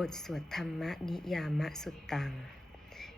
บทสวดธรรมนิยามะสุตตัง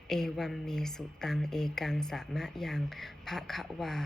เอวัมเมสุตัง เอกังสามะยังพระคะวา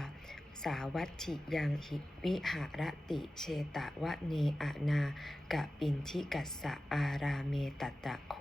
สาวัตถิยังหิวิหารติ เชตะวะเนอะนา กะปินทิกัสสะอาราเมตตะโข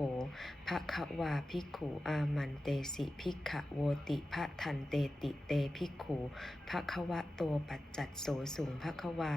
ภะคะวาภิกขุอามันเตสิภิกขโวติภะทันเตติเตภิกขุภะคะวะโตปัจจัตโสสุงภะคะวา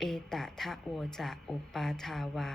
เอตะทะโวจะอุปาทาวา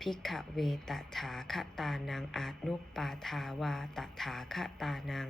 พิกขเวตถาคตานังอานุปปาทาวาตถาคตานัง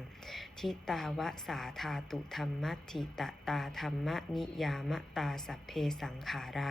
ทิตาวะสาธาตุธรรมัตถิตตาธรรมนิยามตาสัพเพสังขารา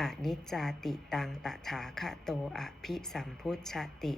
อนิจจาติตังตถาคโตอภิสัมพุชชติ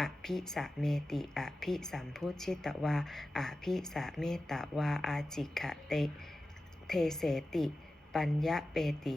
อภิสะเมติ อภิสัมพุชิตวา อภิสะเมตวาอาจิขะเต เทเสติ ปัญญะเปติ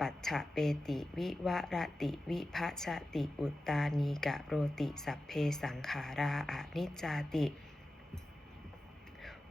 ปัจฉะเปติวิวรติวิภะชติ อุตตานีกะโรติสัพเพสังขาราอนิจจาติ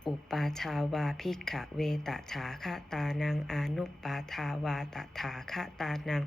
อุปาชาวาภิกขเวตชาคตานังอนุปาทาวาตถาคตานัง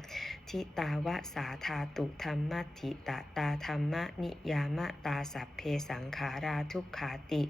ทิตาวะสาธาตุธรรมทิตตาธรรมนิยามตาสัพเพสังขาราทุกขาติ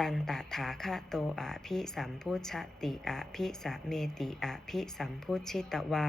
ตังตถาคโตอาภิสัมพุชติอาภิสะเมติอาภิสัมพุชิตวา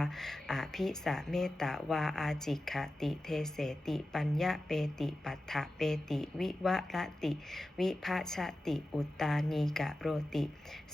อาภิสะเมตวาอาจิกขติเทเสติปัญญะเปติปัฏฐะเปติวิวะระติ วิภาชติอุตตานีกะโรติ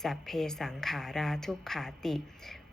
สัพเพสังขาราทุกขาติ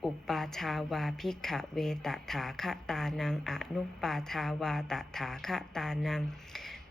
อุปาชาวาภิกขเวตถาคตานังอนุปาทาวาตถาคตานัง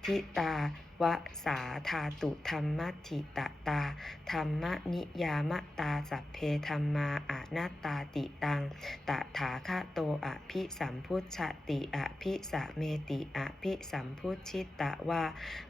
ทิตา วะสาธาตุธรรมัตถิตตา ธรรมนิยามตาสัพเพธรรมาอานาตตาติตัง ตถาคโตอภิสัมพุชติอภิสะเมติอภิสัมพุชิตะวา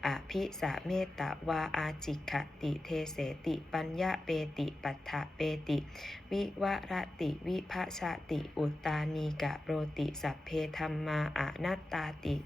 อภิสะเมตตวาอาจิขติเทเสติปัญญะเปติปัฏฐะเปติ วิวรติวิภะชติอุตานีกะโรติสัพเพธรรมาอานัตตาติ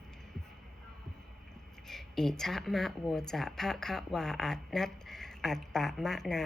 อิชะมะโวจะภะคะวาอัตนัตอัตตะมะนา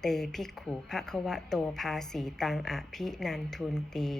เตภิกขุภะคะวะโตภาสีตังอภินันทุนตี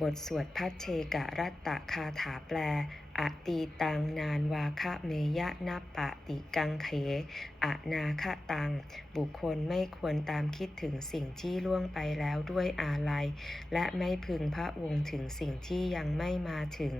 บทสวดพัชเชกะรัตตะคาถาแปล อตีตังนานวาคะเมยะนาปะติกังเขอนาคะตัง บุคคลไม่ควรตามคิดถึงสิ่งที่ล่วงไปแล้วด้วยอาลัย และไม่พึงพระวงถึงสิ่งที่ยังไม่มาถึง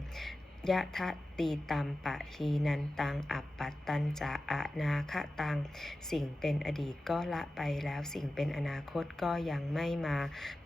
ยะทะตีตัมปะฮีนันตัง อัปปัตตันจะอานาคตัง สิ่งเป็นอดีตก็ละไปแล้วสิ่งเป็นอนาคตก็ยังไม่มา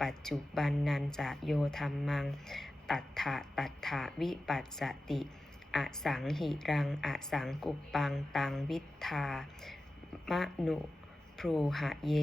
ปัจจุบันนันจะโยธรรมัง ตัทธะตัทธะวิปัสสติอสังหิรังอสังกุปปังตังวิทามะนุพรูหะเย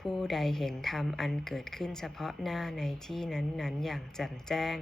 ผู้ใดเห็นธรรมอันเกิดขึ้นเฉพาะหน้าในที่นั้นๆ อย่างแจ่มแจ้ง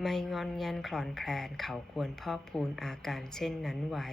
ไม่งอนแง่นคลอนแคลนเขาควรพอกพูนอาการเช่นนั้นไว้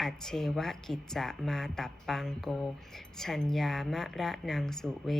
อัจเชวะกิจจะมาตับปังโก ชัญญามะระนังสุเว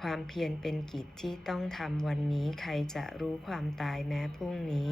ความเพียรเป็นกิจที่ต้องทำวันนี้ใครจะรู้ความตายแม้พรุ่งนี้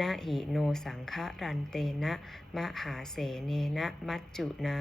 นาหิโนสังฆรันเตนะมหาเสเนนะมัจจุนา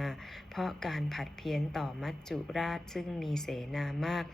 เพราะการผัดเพี้ยนต่อมัจจุราชซึ่งมีเสนามาก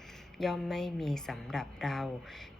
ย่อมไม่มีสำหรับเรา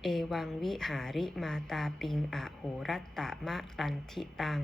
เอวังวิหาริมาตาปิงอะโหรัตตะมะตันทิตัง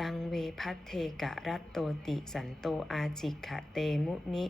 ตังเวพัทเทกะรัตโตติสันโตอาจิขะเตมุนิ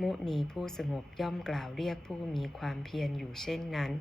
มุนีผู้สงบย่อมกล่าวเรียกผู้มีความเพียรอยู่เช่นนั้น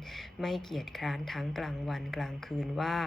ไม่เกียจคร้านทั้งกลางวันกลางคืนว่า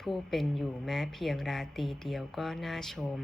ผู้เป็นอยู่แม้เพียงราตรีเดียวก็น่าชม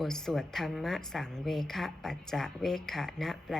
บทสวดธรรมะสังเวคะปัจจะเวขะนะแปล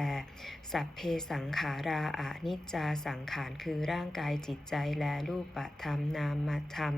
สัพเพสังขาราอานิจจาสังขารคือร่างกายจิตใจและรูปธรรมนามธรรม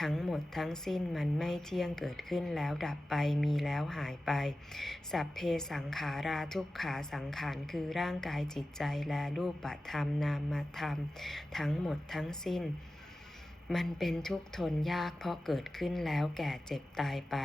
ทั้งหมดทั้งสิ้นมันไม่เที่ยงเกิดขึ้นแล้วดับไปมีแล้วหายไป สัพเพสังขาราทุกขาสังขารคือร่างกายจิตใจและรูปธรรมนามธรรม ทั้งหมดทั้งสิ้น มันเป็นทุกข์ทนยากเพราะเกิดขึ้นแล้วแก่เจ็บตายไป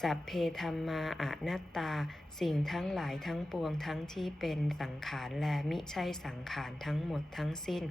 สัพเพธรรมาอนัตตา สิ่งทั้งหลายทั้งปวงทั้งที่เป็นสังขารและมิใช่สังขารทั้งหมดทั้งสิ้น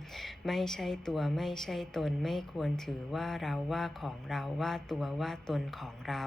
ไม่ใช่ตัวไม่ใช่ตนไม่ควรถือว่าเราว่าของเราว่าตัวว่าตนของเรา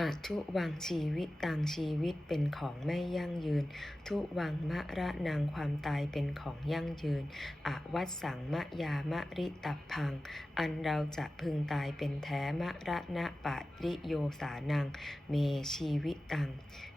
อทุวังชีวิตตังชีวิตเป็นของไม่ยั่งยืน ทุวังมะระนังความตายเป็นของยั่งยืน อวัดสังมะยามะริตับพัง อันเราจะพึงตายเป็นแท้มะระนะปะริโยสานัง เมชีวิตตัง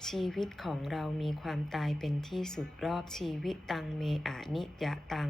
ชีวิตของเรามีความตายเป็นที่สุดรอบชีวิตตังเมอานิยะตัง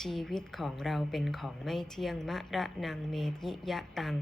ชีวิตของเราเป็นของไม่เที่ยงมะระนังเมยิยะตัง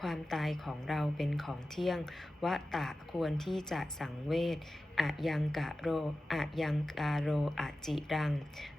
ความตายของเราเป็นของเที่ยงวะตะควรที่จะสังเวชอะยังกะโรอะยังกาโรอะจิรัง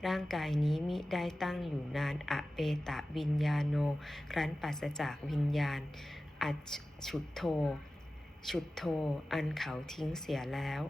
ร่างกายนี้มิได้ตั้งอยู่นานอะเปตะวิญญาโน ครั้นปราศจากวิญญาณอัจฉุดโท ฉุดโท อันเขาทิ้งเสียแล้ว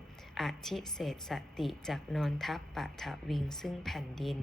อธิเศษสติจากนอนทับปะทะวิงซึ่งแผ่นดิน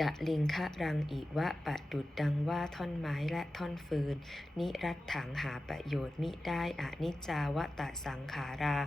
กะลิงคะรังอิวะปะดุดดังว่าท่อนไม้และท่อนฟืน นิรัตถังหาประโยชน์มิได้อนิจจาวตะสังขารา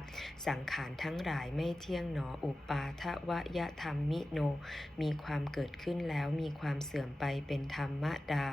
สังขารทั้งหลายไม่เที่ยงหนออุปาทวยธรรมมิโน มีความเกิดขึ้นแล้วมีความเสื่อมไปเป็นธรรมดา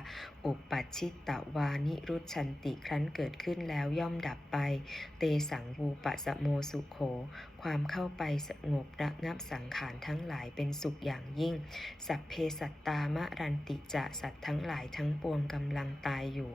อุปปัชชิตตวานิรุชันติครั้นเกิดขึ้นแล้วย่อมดับไป เตสังวูปะสะโมสุโข ความเข้าไปสงบระงับสังขารทั้งหลายเป็นสุขอย่างยิ่ง สัพเพสัตตามะรันติจะสัตว์ทั้งหลายทั้งปวงกำลังตายอยู่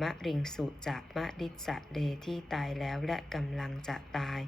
มะริงสุจากมะดิสะเดที่ตายแล้วและกำลังจะตาย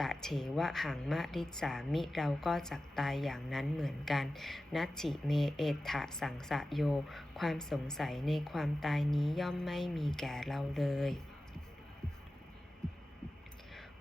ตะเฉวะหังมะดิสามิเราก็จักตายอย่างนั้นเหมือนกัน นัจฉิเมเอถะสังสะโย ความสงสัยในความตายนี้ย่อมไม่มีแก่เราเลย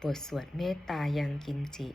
บทสวดเมตตายังกินจิ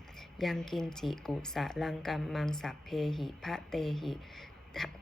ยังกินจิกุสะลังกัมมังสัพเพหิพระเตหิ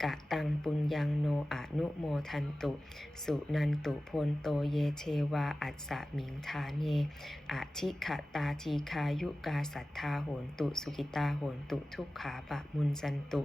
กะตังปุญญังโนอนุโมทันตุ สุนันตุพลโตเยเชวาอัสสะมิงทาเนอาชิขะตาทีคายุกาสัทธาโหนตุ สุกิตาโหนตุทุกขาปะมุนจันตุ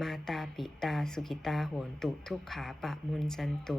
มาตาปิตาสุกิตาโหนตุทุกขาปะมุนจันตุ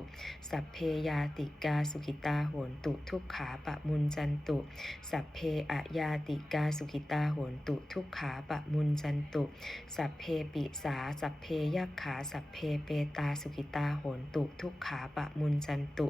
สัพเพยาติกาสุกิตาโหนตุทุกขาปะมุนจันตุ สัพเพอะยาติกาสุกิตาโหนตุทุกขาปะมุนจันตุ สัพเพปิสาสัพเพยักขาสัพเพเปตาสุกิตาโหนตุ ทุกขาปะมุนจันตุ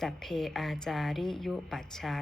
สัพเพอาจาริยุปัชชา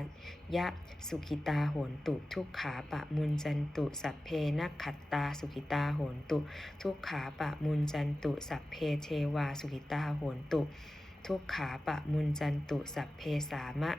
ยะสุกิตาโหนตุ ทุกขาปะมุนจันตุ สัพเพนักขัตตาสุกิตาโหนตุ ทุกขาปะมุนจันตุ สัพเพเทวาสุกิตาโหนตุ ทุกขาปะมุนจันตุ สัพเพสามะ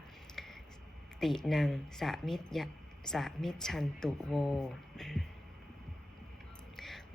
ตินังสามิตยะสามิชันตุโว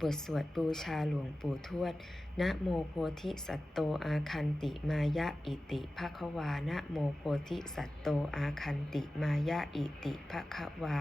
บทสวดบูชาหลวงปู่ทวด นะโมโพธิสัตโตอาคันติมายะอิติภะคะวา นะโมโพธิสัตโตอาคันติมายะอิติภะคะวา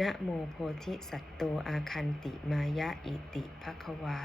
นะโมโพธิสัตโตอาคันติมายะอิติภะคะวา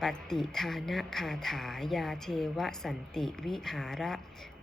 ปฏิทานคาถายาเทวสันติวิหาระ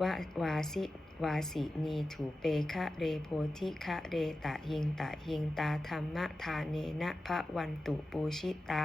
วะวาสิ วาสินีถูเปคะเรโพธิคะเรตะหิงตะหิงตาธรรมะทาเนนะพระวันตุปูชิตา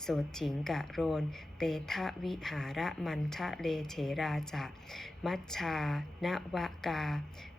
โสถิงกะโรน เตทะวิหาระมันทะเลเถราจะมัชชานวกา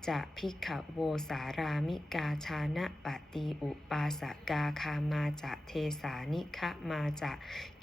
จะพิกขโวสารามิกาชานะปฏิอุปาสกาคามาจะเทสานิคะมาจะ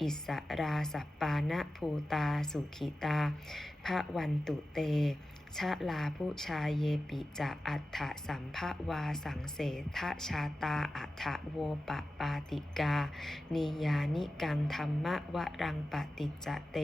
อิสราสัปปานะภูตาสุขิตาพระวันตุเต ชะลาผู้ชายเยปิจะอัฏฐสัมภวาสังเสทชาตาอัฏฐโวปะปาติกา นิยานิกังธรรมะวะรังปฏิจเต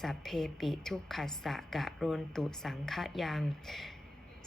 สัพเพปิทุกขัสสะกะโรนตุสังขยัง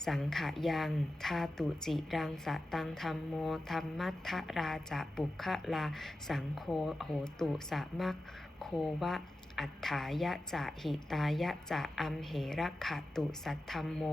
สังขยังทาตุจิรังสะตังธรรมโมธรรมัทธราจะปุคลาสังโฆโหตุสะมักโควะ อัฏฐายะจะหิตายะจะอัมเหระขะตุสัทธรรมโม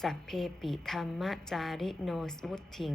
สัพเพปิธรรมจาริโนวุถิง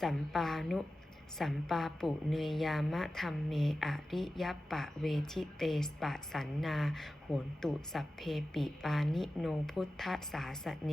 สัมปานุสัมปาปุเนยามะธรรมเมอริยปะเวทิเตสปะสันนาโหนตุสัพเพปิปานิโนพุทธสาสเน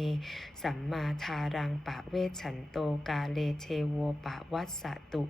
สัมมาทารังปะเวชันโตกาเลเทโวปะวัสสตุ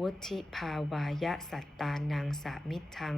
วุธิภาวายะสัตตานังสามิทัง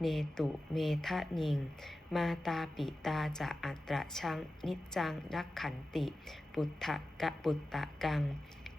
เนตุเมทะนิง มาตาปิตาจะอัตระชัง นิจังนักขันติ ปุตตะกะปุตตะกัง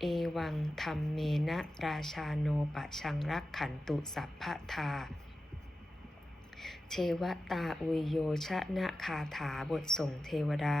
เอวังธรรมเมนะราชาโนปะชังรักขันตุสัพพทา เทวตาอุยโยชนะคาถาบทส่งเทวดา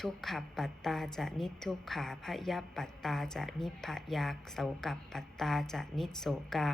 ทุกขปัตตาจะนิทุกขาพยัปปัตตาจะนิพยาเสากับปัตตาจะนิโสกา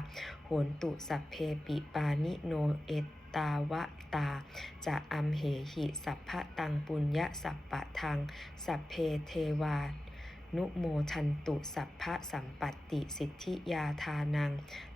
โหนตุสัพเพปิปานิโนเอตตาวะตา จะอัมเหหิสัพพะตังปุญญะสัพปะทัง สัพเพเทวา นุโมทันตุสัพพะสัมปัตติสิทธิยาทานัง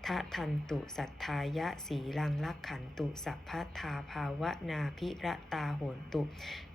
ทะทันตุสัทธายะสีลังลักขันตุสัพพะทาภาวนาภิระตาโหนตุ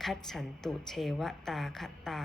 คัจฉันตุเชวตาคตา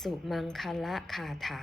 สุมังคละคาถา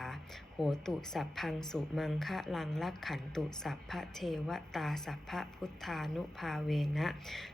โหตุสัพพังสุมังคะลังลักขันตุสัพพะเทวตาสัพพะพุทธานุภาเวนะ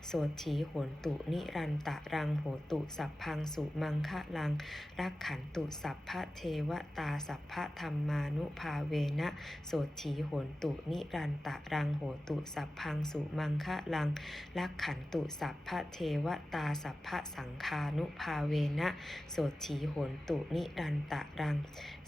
โสถีโหนตุนิรันตะรังโหตุสัพพังสุมังคะลังรักขันตุสัพพะเทวตาสัพพะธรรมานุภาเวนะโสถีโหนตุนิรันตะรังโหตุสัพพังสุมังคะลังลักขันตุสัพพะเทวตาสัพพะสังคานุภาเวนะโสถีโหนตุนิรันตะรัง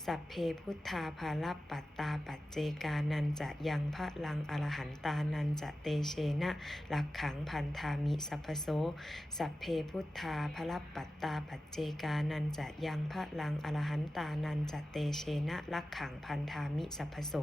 สัพเพพุทธาภาลปัตตาปัจเจกานันจะยังพระลังอรหันตานันจะเตเชนะลักขังพันธามิสัพพโสสัพเพพุทธาภลปัตตาปัจเจกานันจะยังพระลังอรหันตานันจะเตเชนะลักขังพันธามิสัพพโส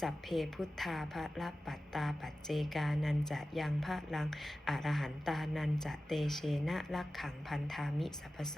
สัพเพพุทธาภลปัตตาปัจเจกานันจะยังพระลังอรหันตานันจะเตเชนะลักขังพันธามิสัพพโส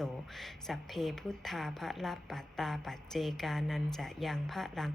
สัพเพพุทธาภลปัตตาปัจเจกานันจะยังพระลัง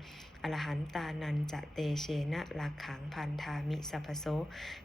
อรหันตานันจะเตเชนะลักขังพันธามิสัพโส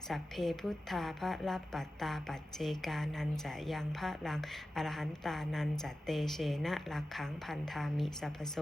สัพเพพุทธาภลปัตตาปัจเจกานันจะยังพระลังอรหันตานันจะเตเชนะลักขังพันธามิสัพโส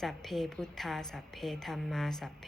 สัพเพพุทธาสัพเพธรรมาสัพเพ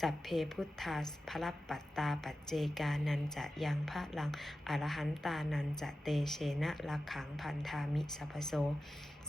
สัพเพพุทธาภลปัตตาปัจเจกานันจะยังพระลังอรหันตานันจะเตเชนะลักขังพันธามิสัพพโส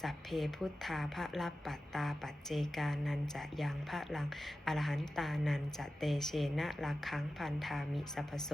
สัพเพพุทธาภลปัตตาปัจเจกานันจะยังพระลังอรหันตานันจะเตเชนะลักขังพันธามิสัพโส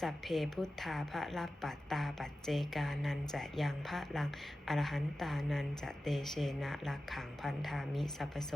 สัพเพพุทธาภลปัตตาปัจเจกานันจะยังพระลังอรหันตานันจะเตเชนะลักขังพันธามิสัพโส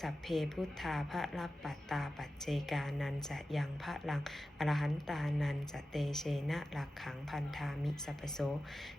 สัพเพพุทธาภลปัตตาปัจเจกานันจะยังพระลังอรหันตานันจะเตเชนะลักขังพันธามิสัพโส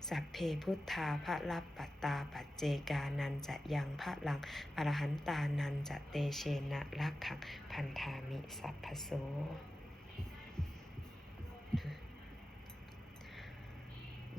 สัพเพพุทธาภลปัตตาปัจเจกานันจะยังพระลัง อรหันตานันจะเตเชนะลักขังพันธามิสัพพโส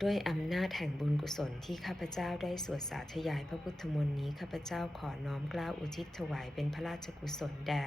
ด้วยอำนาจแห่งบุญกุศลที่ข้าพเจ้าได้สวดสาธยายพระพุทธมนต์นี้ข้าพเจ้าขอน้อมกล้าอุทิศถวายเป็นพระราชกุศลแด่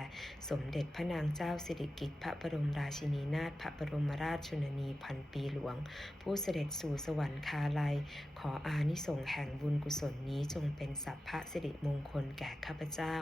สมเด็จพระนางเจ้าสิริกิติ์พระบรมราชินีนาถพระบรมราชชนนีพันปีหลวง ผู้เสด็จสู่สวรรคาลัย ขออานิสงส์แห่งบุญกุศลนี้จงเป็นสัพพะสิริมงคลแก่ข้าพเจ้า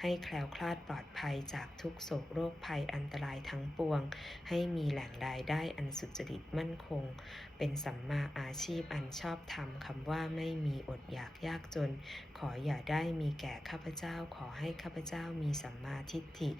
ให้แคล้วคลาดปลอดภัยจากทุกโศกโรคภัยอันตรายทั้งปวง ให้มีแหล่งรายได้อันสุจริตมั่นคง เป็นสัมมาอาาชีพอันชอบธรรมคำว่าไม่มีอดอยากยากจน ขออย่าได้มีแก่ข้าพเจ้า ขอให้ข้าพเจ้ามีสัมมาทิฏฐิ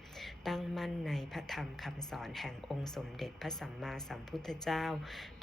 ตั้งมั่นในพระธรรมคำสอนแห่งองค์สมเด็จพระสัมมาสัมพุทธเจ้า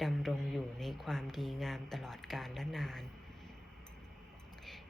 ดำรงอยู่ในความดีงามตลอดกาลและนาน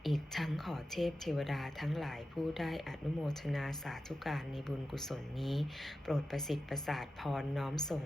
อีกทั้งขอเทพเทวดาทั้งหลายผู้ได้อนุโมทนาสาธุการในบุญกุศลนี้ โปรดประสิทธิ์ประสาทพรน้อมส่ง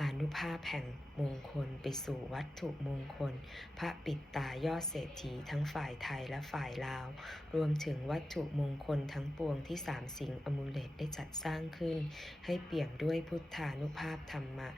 อนุภาพแห่งมงคลไปสู่วัตถุมงคล พระปิดตายอดเศรษฐีทั้งฝ่ายไทยและฝ่ายลาว รวมถึงวัตถุมงคลทั้งปวงที่สามสิงห์อมูเลตได้จัดสร้างขึ้น ให้เปี่ยมด้วยพุทธานุภาพธรรมะ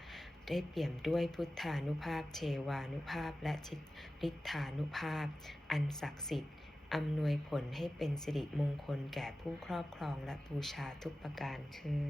ได้เปี่ยมด้วยพุทธานุภาพเทวานุภาพและชิตฤทธานุภาพ อันศักดิ์สิทธิ์อำนวยผลให้เป็นสิริมงคลแก่ผู้ครอบครองและบูชาทุกประการคือ